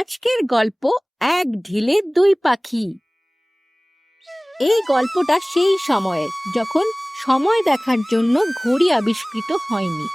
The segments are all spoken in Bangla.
আজকের গল্প এক ঢিলে দুই পাখি। এই গল্পটা সেই সময়ের, যখন সময় দেখার জন্য ঘড়ি আবিষ্কৃত হয়নি।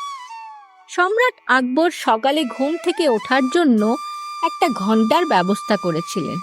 সম্রাট আকবর সকালে ঘুম থেকে ওঠার জন্য একটা ঘণ্টার ব্যবস্থা করেছিলেন।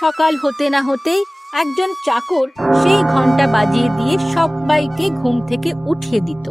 সকাল হতে না হতেই একজন চাকর সেই ঘণ্টা বাজিয়ে দিয়ে সবাইকে ঘুম থেকে উঠিয়ে দিত।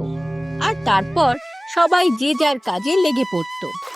আর তারপর সবাই যে যার কাজে লেগে পড়ত।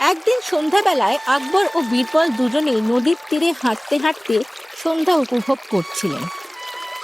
একদিন সন্ধ্যাবেলায় আকবর ও বীরবল দুজনেই নদীর তীরে হাঁটতে হাঁটতে সন্ধ্যা উপভোগ করছিলেন।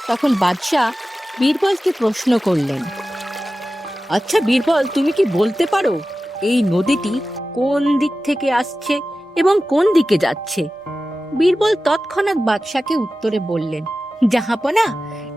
তখন বাদশাহ বীরবলকে প্রশ্ন করলেন আচ্ছা বীরবল, তুমি কি বলতে পারো এই নদীটি কোন দিক থেকে আসছে এবং কোন দিকে যাচ্ছে? বীরবল তৎক্ষণাৎ বাদশাকে উত্তরে বললেন জাহাপনা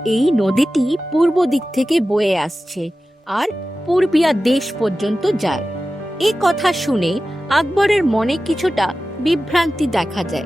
এই নদীটি পূর্ব দিক থেকে বয়ে আসছে আর পূর্বিয়া দেশ পর্যন্ত যায়। এই কথা শুনে আকবরের মনে কিছুটা বিভ্রান্তি দেখা যায়।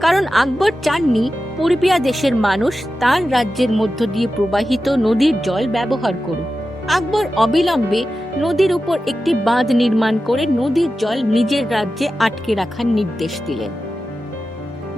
কারণ আকবর চাননি পূর্বিয়া দেশের মানুষ তার রাজ্যের মধ্য দিয়ে প্রবাহিত নদীর জল ব্যবহার করুক। আকবর অবিলম্বে নদীর উপর একটি বাঁধ নির্মাণ করে নদীর জল নিজের রাজ্যে আটকে রাখার নির্দেশ দিলেন।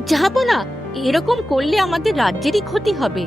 যাহাপনা এরকম করলে আমাদের রাজ্যেরই ক্ষতি হবে।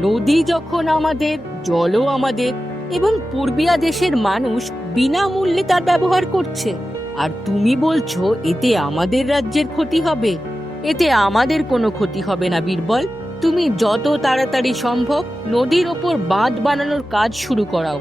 নদী যখন আমাদের, জলও আমাদের এবং পূর্বিয়া দেশের মানুষ বিনামূল্যে তার ব্যবহার করছে। আর তুমি বলছো, এতে আমাদের রাজ্যের ক্ষতি হবে। এতে আমাদের কোনো ক্ষতি হবে না, বীরবল। তুমি যত তাড়াতাড়ি সম্ভব নদীর ওপর বাঁধ বানানোর কাজ শুরু করাও।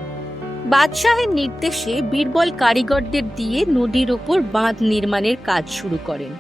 বাদশাহের নির্দেশে বীরবল কারিগরদের দিয়ে নদীর ওপর বাঁধ নির্মাণের কাজ শুরু করেন।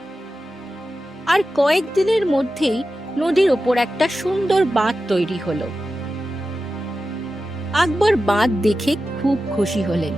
আর কয়েকদিনের মধ্যেই নদীর ওপর একটা সুন্দর বাঁধ তৈরি হলো। আকবর বাঁধ দেখে খুব খুশি হলেন।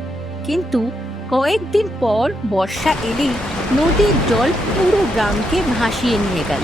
কিন্তু কয়েকদিন পর বর্ষা এলেই নদীর জল পুরো গ্রামকে ভাসিয়ে নিয়ে গেল।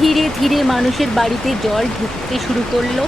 ধীরে ধীরে মানুষের বাড়িতে জল ঢুকতে শুরু করল।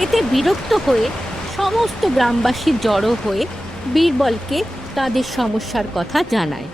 এতে বিরক্ত হয়ে সমস্ত গ্রামবাসী জড়ো হয়ে বীরবলকে তাদের সমস্যার কথা জানায়।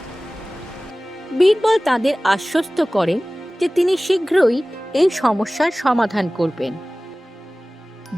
বীরবল তাদের আশ্বস্ত করেন যে তিনি শীঘ্রই এই সমস্যার সমাধান করবেন।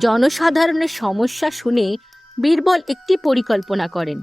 জনসাধারণের সমস্যা শুনে বীরবল একটি পরিকল্পনা করেন।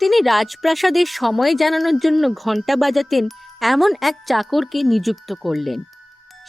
তিনি রাজপ্রাসাদের সময় জানানোর জন্য ঘণ্টা বাজাতেন এমন এক চাকরকে নিযুক্ত করলেন।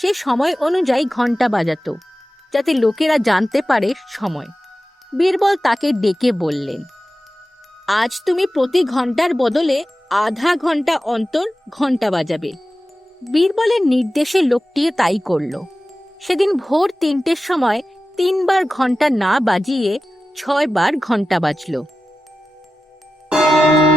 সে সময় অনুযায়ী ঘণ্টা বাজাতো, যাতে লোকেরা জানতে পারে সময়। বীরবল তাকে ডেকে বললেন, আজ তুমি প্রতি ঘণ্টার বদলে আধা ঘণ্টা অন্তর ঘণ্টা বাজাবে। বীরবলের নির্দেশে লোকটিও তাই করল। সেদিন ভোর তিনটের সময় তিনবার ঘণ্টা না বাজিয়ে ছয়বার ঘণ্টা বাজল।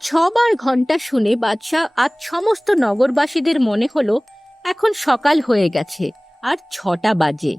ছবার ঘণ্টা শুনে বাদশাহ আজ সমস্ত নগরবাসীদের মনে হলো, এখন সকাল হয়ে গেছে, আর ছটা বাজে।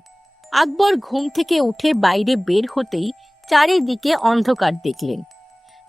আকবর ঘুম থেকে উঠে বাইরে বের হতেই চারিদিকে অন্ধকার দেখলেন।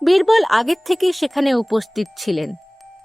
বীরবল আগের থেকেই সেখানে উপস্থিত ছিলেন।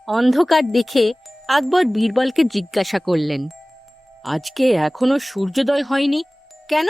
অন্ধকার দেখে আকবর বীরবলকে জিজ্ঞাসা করলেন, আজকে এখনও সূর্যোদয় হয়নি? কেন?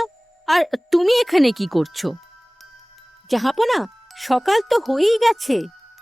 আর তুমি এখানে কি করছ? জাহাপনা, সকাল তো হয়েই গেছে,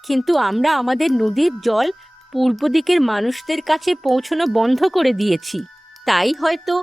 কিন্তু আমরা আমাদের নদীর জল পূর্ব দিকের মানুষদের কাছে পৌঁছানো বন্ধ করে দিয়েছি। তাই হয়তো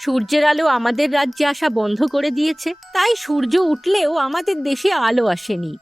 সূর্যের আলো আমাদের রাজ্যে আসা বন্ধ করে দিয়েছে। তাই সূর্য উঠলেও আমাদের দেশে আলো আসেনি।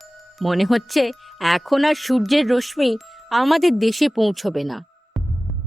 মনে হচ্ছে এখন আর সূর্যের রশ্মি আমাদের দেশে পৌঁছবে না।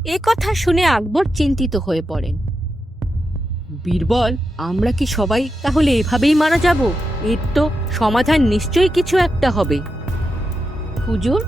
এ কথা শুনে আকবর চিন্তিত হয়ে পড়েন। বীরবল, আমরা কি সবাই তাহলে এভাবেই মারা যাব? এর তো সমাধান নিশ্চয়ই কিছু একটা হবে। হুজুর,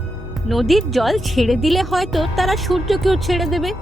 নদীর জল ছেড়ে দিলে হয়তো তারা সূর্যকেও ছেড়ে দেবে।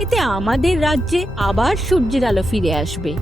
এতে আমাদের রাজ্যে আবার সূর্যের আলো ফিরে আসবে।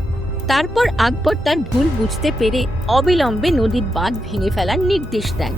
তারপর আকবর তার ভুল বুঝতে পেরে অবিলম্বে নদীর বাঁধ ভেঙে ফেলার নির্দেশ দেন।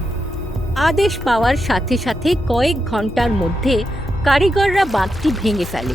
আদেশ পাওয়ার সাথে সাথে কয়েক ঘণ্টার মধ্যে কারিগররা বাঁধটি ভেঙে ফেলে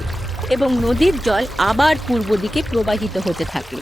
এবং নদীর জল আবার পূর্ব দিকে প্রবাহিত হতে থাকে।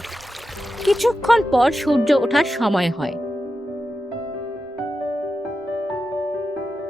কিছুক্ষণ পর সূর্য ওঠার সময় হয়।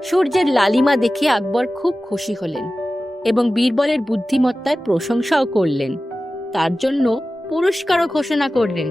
সূর্যের লালিমা দেখে আকবর খুব খুশি হলেন এবং বীরবলের বুদ্ধিমত্তার প্রশংসাও করলেন। তার জন্য পুরস্কারও ঘোষণা করলেন।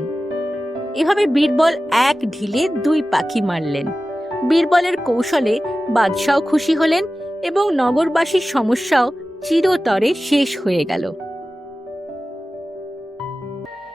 এভাবে বীরবল এক ঢিলে দুই পাখি মারলেন। বীরবলের কৌশলে বাদশাও খুশি হলেন এবং নগরবাসীর সমস্যাও চিরতরে শেষ হয়ে গেল।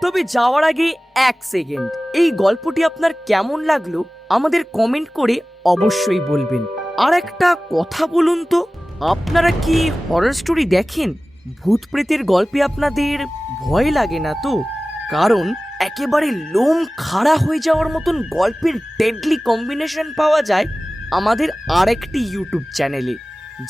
তবে যাওয়ার আগে এক সেকেন্ড, এই গল্পটি আপনার কেমন লাগল আমাদের কমেন্ট করে অবশ্যই বলবেন। আর একটা কথা বলুন তো, আপনারা কি হরর স্টোরি দেখেন? ভূত প্রেতের গল্পে আপনাদের ভয় লাগে না তো? কারণ একেবারে লোম খাড়া হয়ে যাওয়ার মতন গল্পের ডেডলি কম্বিনেশন পাওয়া যায় আমাদের আরেকটি ইউটিউব চ্যানেলে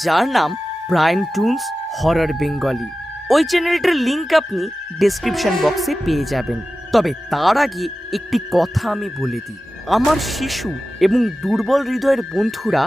যার নাম প্রাইম টুনস হরর বেঙ্গলি ওই চ্যানেলটার লিংক আপনি ডেসক্রিপশন বক্সে পেয়ে যাবেন। তবে তার আগে একটি কথা আমি বলে দিই। আমার শিশু এবং দুর্বল হৃদয়ের বন্ধুরা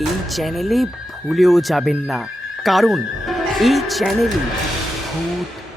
এই চ্যানেলে ভুলেও যাবেন না। কারণ এই চ্যানেলে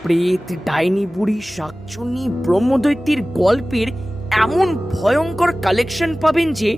প্রেত, ডাইনি বুড়ি, শাকচুন্নি, ব্রহ্মদৈত্যের গল্পের এমন ভয়ঙ্কর কালেকশন পাবেন যে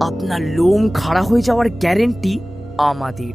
আপনার লোম খাড়া হয়ে যাওয়ার গ্যারেন্টি আমাদের।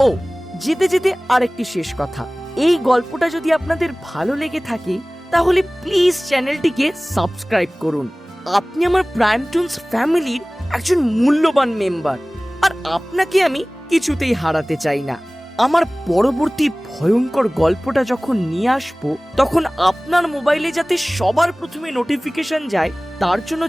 ও, যেতে যেতে আরেকটি শেষ কথা। এই গল্পটা যদি আপনাদের ভালো লেগে থাকে, তাহলে প্লিজ চ্যানেলটিকে সাবস্ক্রাইব করুন। আপনি আমার প্রাইম টুনস ফ্যামিলির একজন মূল্যবান মেম্বার আর আপনাকে আমি কিছুতেই হারাতে চাই না। আমার পরবর্তী ভয়ঙ্কর গল্পটা যখন নিয়ে আসব, তখন আপনার মোবাইলে যাতে সবার প্রথমে নোটিফিকেশন যায়, তার জন্য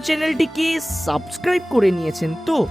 চ্যানেলটিকে সাবস্ক্রাইব করে নিয়েছেন তো?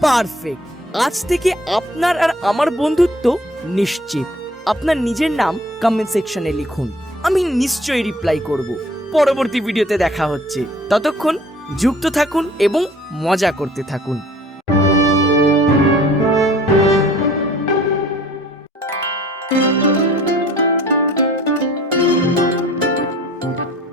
পারফেক্ট আজ থেকে আপনার আর আমার বন্ধুত্ব নিশ্চিত। আপনার নিজের নাম কমেন্ট সেকশনে লিখুন। আমি নিশ্চয়ই রিপ্লাই করব। পরবর্তী ভিডিওতে দেখা হচ্ছে। ততক্ষণ যুক্ত থাকুন এবং মজা করতে থাকুন।